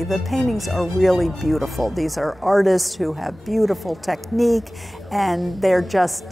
The paintings are really beautiful. These are artists who have beautiful technique and they're just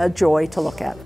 a joy to look at.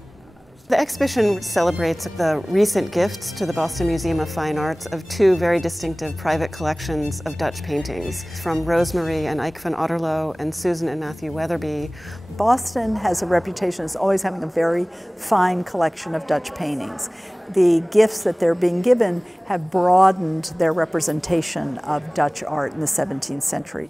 The exhibition celebrates the recent gifts to the Boston Museum of Fine Arts of two very distinctive private collections of Dutch paintings from Rose-Marie and Eijk van Otterloo and Susan and Matthew Weatherbie. Boston has a reputation as always having a very fine collection of Dutch paintings. The gifts that they're being given have broadened their representation of Dutch art in the 17th century.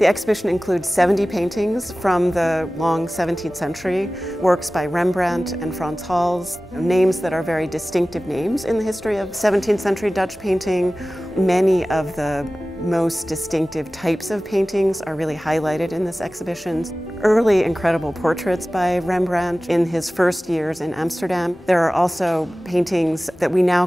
The exhibition includes 70 paintings from the long 17th century, works by Rembrandt and Frans Hals, names that are very distinctive names in the history of 17th century Dutch painting. Many of the most distinctive types of paintings are really highlighted in this exhibition. Early incredible portraits by Rembrandt in his first years in Amsterdam. There are also paintings that we now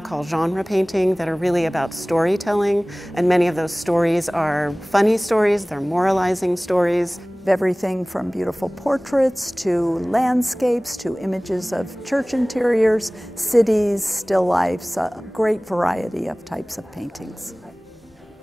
call genre painting that are really about storytelling and many of those stories are funny stories, they're moralizing stories. Everything from beautiful portraits to landscapes to images of church interiors, cities, still lifes, a great variety of types of paintings.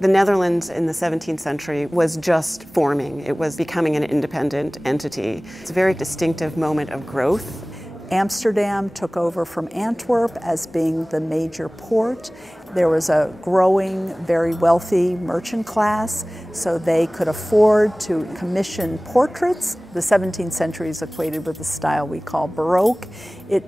The Netherlands in the 17th century was just forming. It was becoming an independent entity. It's a very distinctive moment of growth. Amsterdam took over from Antwerp as being the major port. There was a growing, very wealthy merchant class, so they could afford to commission portraits. The 17th century is equated with the style we call Baroque. It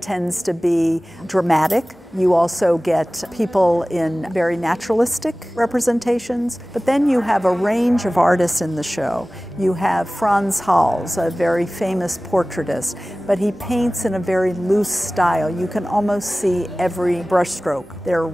tends to be dramatic. You also get people in very naturalistic representations, but then you have a range of artists in the show. You have Frans Hals, a very famous portraitist, but he paints in a very loose style. You can almost see every brushstroke. They're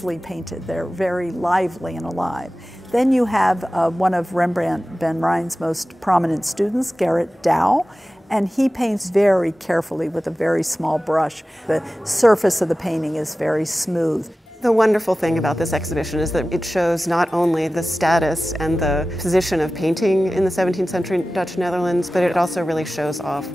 raucously painted, they're very lively and alive. Then you have uh, one of Rembrandt van Rijn's most prominent students, Gerrit Dou, and he paints very carefully with a very small brush. The surface of the painting is very smooth. The wonderful thing about this exhibition is that it shows not only the status and the position of painting in the 17th century Dutch Netherlands, but it also really shows off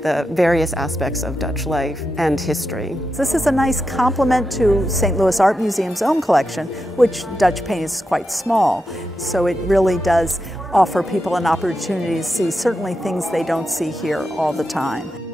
the various aspects of Dutch life and history. This is a nice complement to St. Louis Art Museum's own collection, which Dutch painting is quite small. So it really does offer people an opportunity to see certainly things they don't see here all the time.